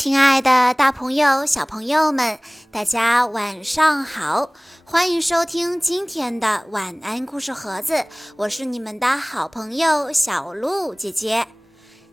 亲爱的，大朋友、小朋友们，大家晚上好！欢迎收听今天的晚安故事盒子，我是你们的好朋友小鹿姐姐。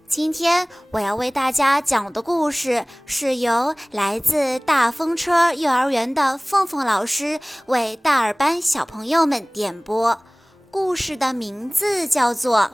今天我要为大家讲的故事是由来自大风车幼儿园的凤凤老师为大耳班小朋友们点播。故事的名字叫做《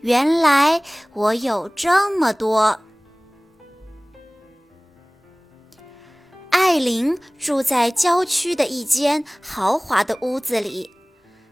原来我有这么多》。艾琳住在郊区的一间豪华的屋子里，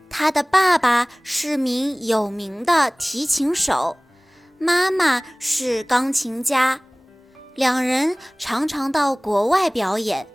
她的爸爸是名有名的提琴手，妈妈是钢琴家，两人常常到国外表演，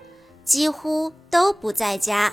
几乎都不在家。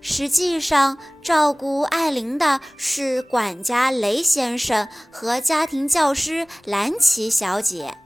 实际上，照顾艾琳的是管家雷先生和家庭教师兰奇小姐。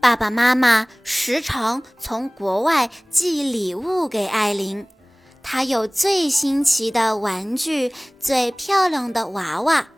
爸爸妈妈时常从国外寄礼物给艾琳，她有最新奇的玩具、最漂亮的娃娃，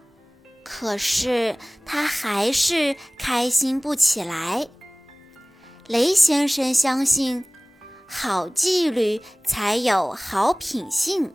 可是她还是开心不起来。雷先生相信，好纪律才有好品性。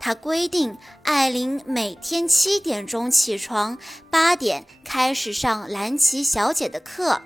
他规定艾琳每天七点钟起床，八点开始上兰奇小姐的课。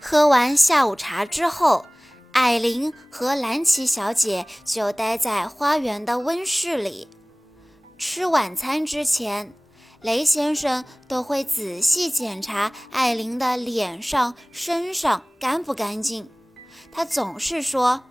喝完下午茶之后，艾琳和兰奇小姐就待在花园的温室里。吃晚餐之前，雷先生都会仔细检查艾琳的脸上、身上干不干净。他总是说：“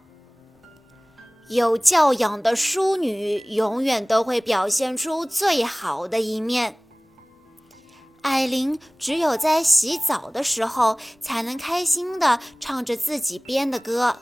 有教养的淑女永远都会表现出最好的一面。”艾琳只有在洗澡的时候，才能开心地唱着自己编的歌。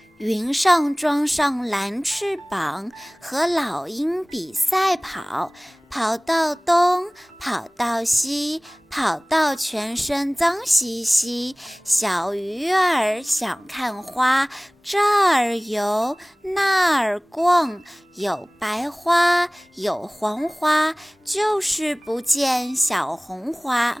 云上装上蓝翅膀，和老鹰比赛跑。跑到东，跑到西，跑到全身脏兮兮。小鱼儿想看花，这儿游那儿逛，有白花有黄花，就是不见小红花。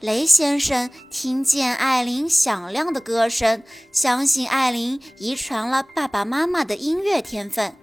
雷先生听见艾琳响亮的歌声，相信艾琳遗传了爸爸妈妈的音乐天分。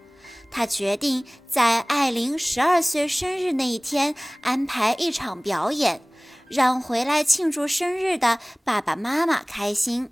他决定在艾琳十二岁生日那一天安排一场表演，让回来庆祝生日的爸爸妈妈开心。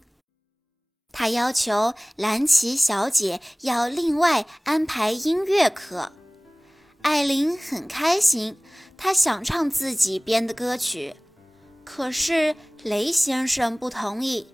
他要求兰奇小姐要另外安排音乐课。艾琳很开心，她想唱自己编的歌曲，可是雷先生不同意。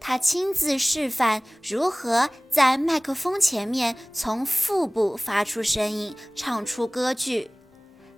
他亲自示范如何在麦克风前面从腹部发出声音，唱出歌剧。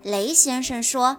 雷先生说：“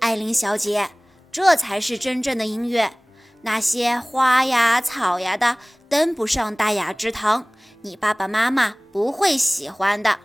艾琳小姐，这才是真正的音乐。那些花呀、草呀的登不上大雅之堂，你爸爸妈妈不会喜欢的。”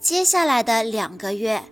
接下来的两个月，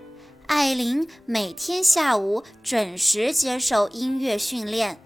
艾琳每天下午准时接受音乐训练。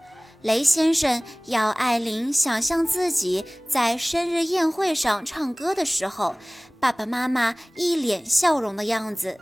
雷先生要艾琳想象自己在生日宴会上唱歌的时候，爸爸妈妈一脸笑容的样子。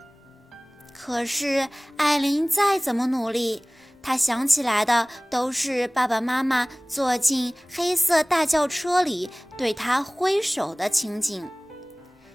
可是艾琳再怎么努力，她想起来的都是爸爸妈妈坐进黑色大轿车里对她挥手的情景。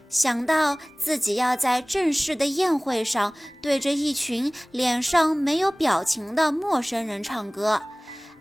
想到自己要在正式的宴会上对着一群脸上没有表情的陌生人唱歌。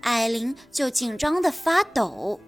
艾琳就紧张得发抖。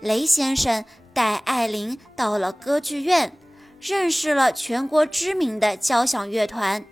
雷先生带艾琳到了歌剧院，认识了全国知名的交响乐团。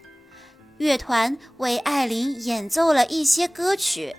乐团为艾琳演奏了一些歌曲，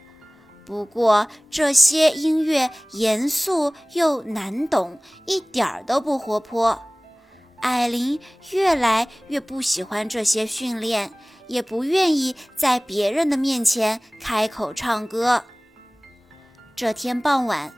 不过这些音乐严肃又难懂，一点儿都不活泼。艾琳越来越不喜欢这些训练。也不愿意在别人的面前开口唱歌。这天傍晚，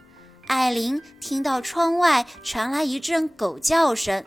艾琳听到窗外传来一阵狗叫声，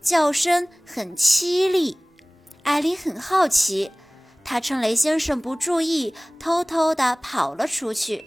叫声很凄厉。艾琳很好奇，她趁雷先生不注意，偷偷地跑了出去。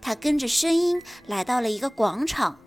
她跟着声音来到了一个广场，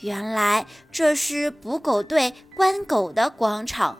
原来这是捕狗队关狗的广场。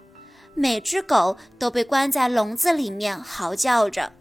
每只狗都被关在笼子里面嚎叫着。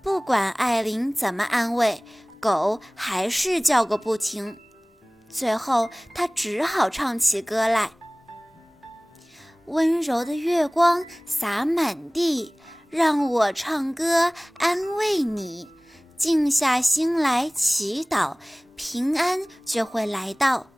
不管艾琳怎么安慰，狗还是叫个不停。最后，她只好唱起歌来：“温柔的月光洒满地，让我唱歌安慰你。静下心来祈祷，平安就会来到。”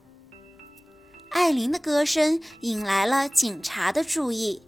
艾琳的歌声引来了警察的注意。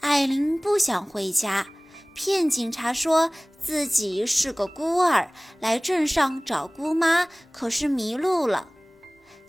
艾琳不想回家，骗警察说自己是个孤儿，来镇上找姑妈，可是迷路了。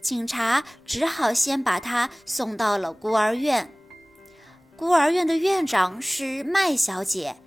警察只好先把她送到了孤儿院。孤儿院的院长是麦小姐，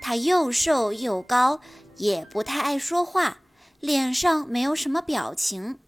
她又瘦又高，也不太爱说话，脸上没有什么表情。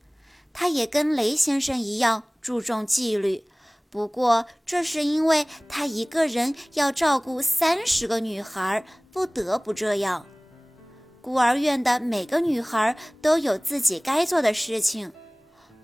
她也跟雷先生一样注重纪律，不过这是因为她一个人要照顾三十个女孩，不得不这样。孤儿院的每个女孩都有自己该做的事情。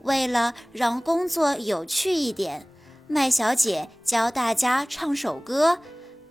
为了让工作有趣一点，麦小姐教大家唱首歌，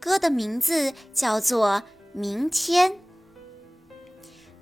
歌的名字叫做《明天》。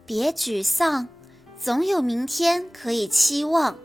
别沮丧，总有明天可以期望。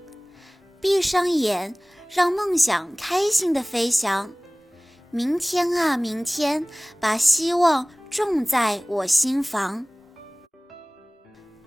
闭上眼，让梦想开心的飞翔。明天啊，明天，把希望种在我心房。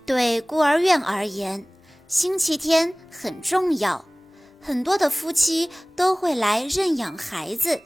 对孤儿院而言。星期天很重要，很多的夫妻都会来认养孩子，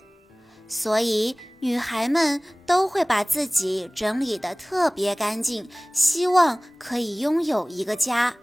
所以女孩们都会把自己整理得特别干净，希望可以拥有一个家。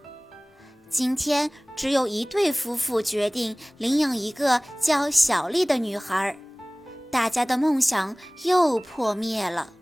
今天只有一对夫妇决定领养一个叫小丽的女孩，大家的梦想又破灭了。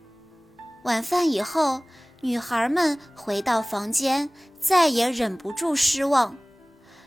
晚饭以后。女孩们回到房间，再也忍不住失望。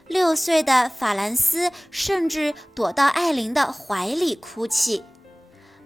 六岁的法兰斯甚至躲到艾琳的怀里哭泣。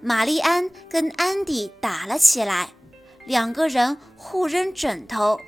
玛丽安跟安迪打了起来，两个人互扔枕头。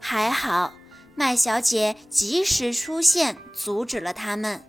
还好，麦小姐及时出现，阻止了他们。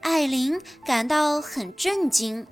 艾琳感到很震惊。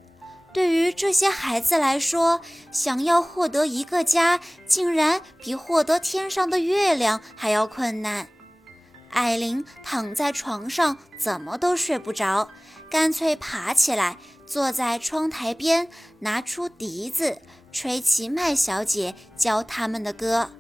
对于这些孩子来说，想要获得一个家，竟然比获得天上的月亮还要困难。艾琳躺在床上，怎么都睡不着，干脆爬起来，坐在窗台边，拿出笛子，吹起麦小姐教他们的歌。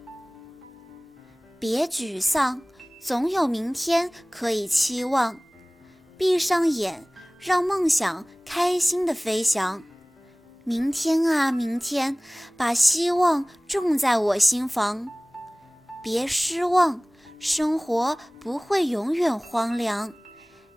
别沮丧，总有明天可以期望。闭上眼。让梦想开心的飞翔，明天啊，明天，把希望种在我心房。别失望，生活不会永远荒凉。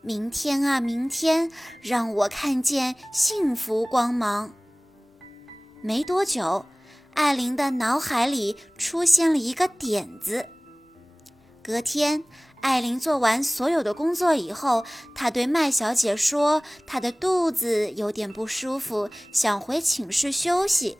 明天啊，明天，让我看见幸福光芒。没多久，艾琳的脑海里出现了一个点子。隔天。艾琳做完所有的工作以后，她对麦小姐说：“她的肚子有点不舒服，想回寝室休息。”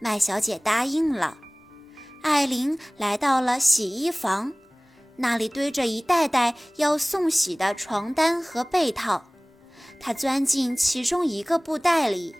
麦小姐答应了。艾琳来到了洗衣房，那里堆着一袋袋要送洗的床单和被套。她钻进其中一个布袋里，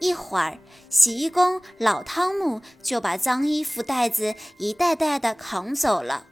一会儿，洗衣工老汤姆就把脏衣服袋子一袋袋的扛走了。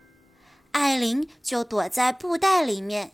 艾琳就躲在布袋里面。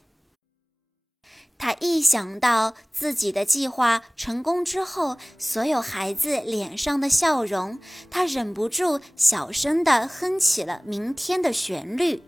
她一想到自己的计划成功之后，所有孩子脸上的笑容，她忍不住小声地哼起了明天的旋律。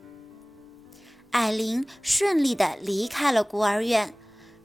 艾琳顺利地离开了孤儿院，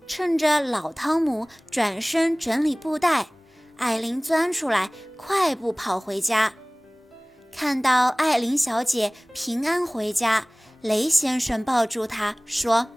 趁着老汤姆转身整理布袋，艾琳钻出来，快步跑回家。看到艾琳小姐平安回家。雷先生抱住她说：“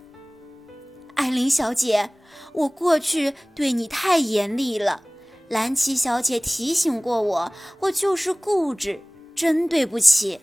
艾琳小姐，我过去对你太严厉了。兰奇小姐提醒过我，我就是固执，真对不起。”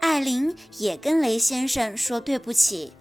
艾琳也跟雷先生说对不起，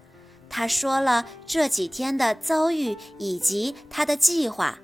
她说了这几天的遭遇以及她的计划。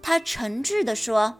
她诚挚地说。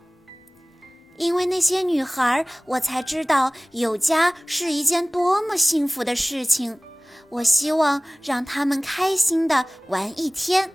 因为那些女孩，我才知道有家是一件多么幸福的事情。我希望让他们开心的玩一天。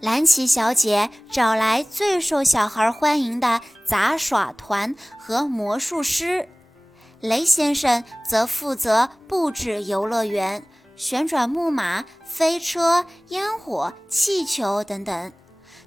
蓝奇小姐找来最受小孩欢迎的杂耍团和魔术师，雷先生则负责布置游乐园、旋转木马、飞车、烟火、气球等等。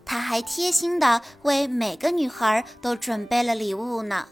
他还贴心地为每个女孩都准备了礼物呢。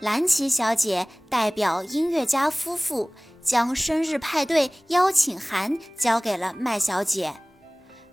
蓝琪小姐代表音乐家夫妇，将生日派对邀请函交给了麦小姐。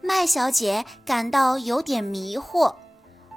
麦小姐感到有点迷惑，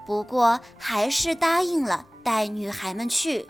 不过还是答应了带女孩们去。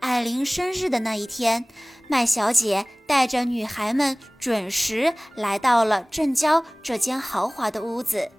艾琳生日的那一天，麦小姐带着女孩们准时来到了镇郊这间豪华的屋子。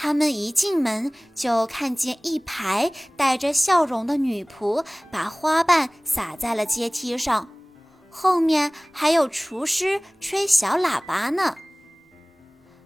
他们一进门就看见一排带着笑容的女仆把花瓣撒在了阶梯上，后面还有厨师吹小喇叭呢。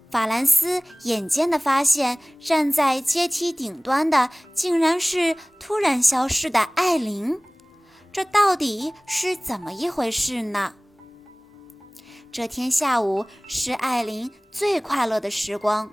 法兰斯眼尖地发现，站在阶梯顶端的竟然是突然消失的艾琳。这到底是怎么一回事呢？这天下午是艾琳最快乐的时光，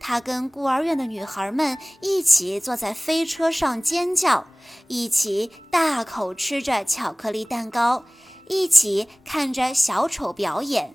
他跟孤儿院的女孩们一起坐在飞车上尖叫，一起大口吃着巧克力蛋糕，一起看着小丑表演。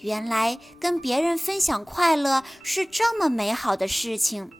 原来跟别人分享快乐是这么美好的事情。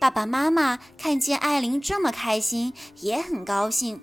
爸爸妈妈看见艾琳这么开心，也很高兴。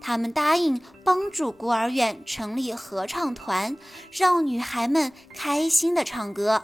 他们答应帮助孤儿院成立合唱团，让女孩们开心地唱歌。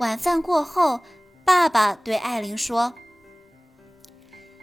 晚饭过后，爸爸对艾琳说：“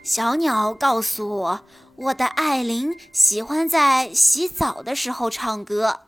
小鸟告诉我，我的艾琳喜欢在洗澡的时候唱歌。”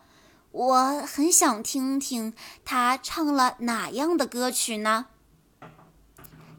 我很想听听她唱了哪样的歌曲呢？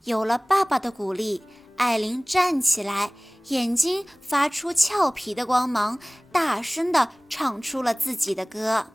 有了爸爸的鼓励，艾琳站起来，眼睛发出俏皮的光芒，大声地唱出了自己的歌。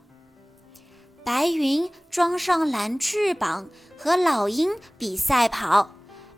白云装上蓝翅膀，和老鹰比赛跑，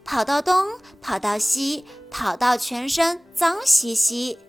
跑到东，跑到西，跑到全身脏兮兮。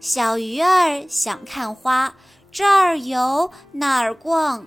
小鱼儿想看花。这儿游那儿逛，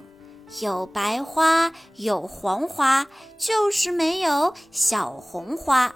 有白花有黄花，就是没有小红花。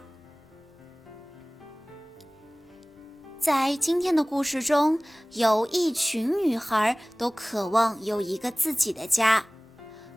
在今天的故事中，有一群女孩都渴望有一个自己的家，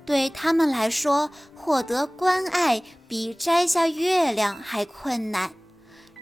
对她们来说，获得关爱比摘下月亮还困难。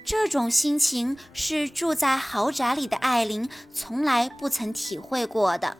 这种心情是住在豪宅里的艾琳从来不曾体会过的。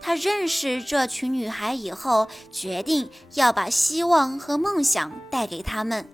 她认识这群女孩以后，决定要把希望和梦想带给她们。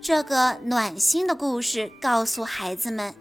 这个暖心的故事告诉孩子们，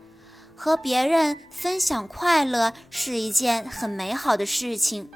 和别人分享快乐是一件很美好的事情。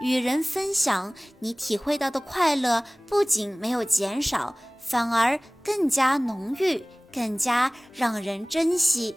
与人分享，你体会到的快乐不仅没有减少，反而更加浓郁。更加让人珍惜。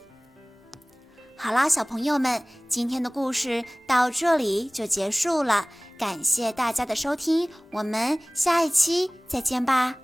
好啦，小朋友们，今天的故事到这里就结束了，感谢大家的收听，我们下一期再见吧。